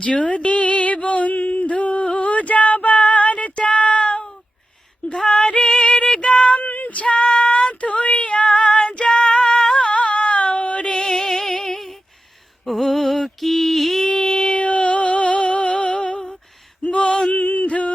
যদি বন্ধু যাবার চাও ঘরের গামছা থুইয়া যাও রে। ও কি ও বন্ধু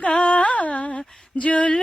কা জল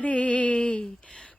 রে।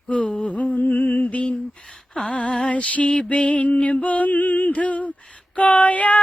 কোন দিন আসিবেন বন্ধু কয়া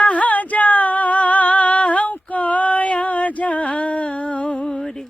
যাও কয়া যাও রে।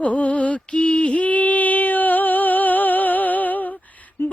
ও কি ও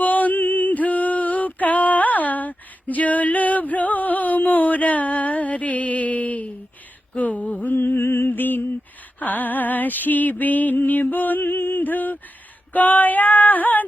বন্ধু কা জল ভ্রমরা রে কোন দিন আসিবেন বন্ধু, কয়া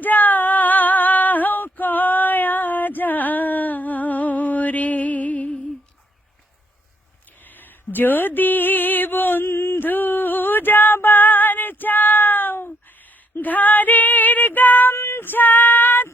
যাও। যদি বন্ধু যাবার চাও ঘরের গামছা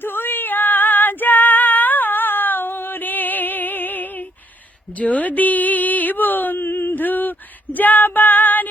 তুইয়া যাও রে। যদি বন্ধু যাবার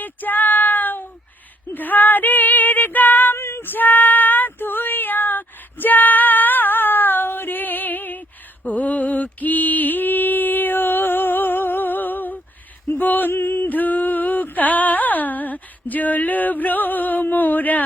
জল ভ্রমরা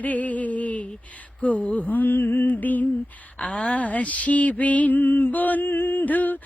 রে কোন দিন আসিবেন বন্ধু?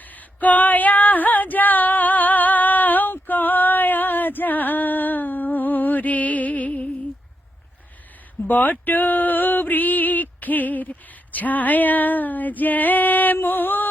কয়া যাও কয়া যাও রে। বট বৃক্ষের ছায়া যেমন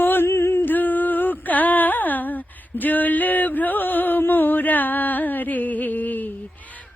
বন্ধু কা জল ভ্রমরা রে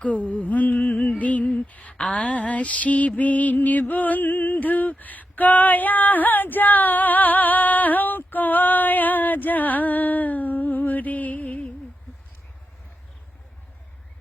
কোন দিন আসিবেন বন্ধু কয়া কয়া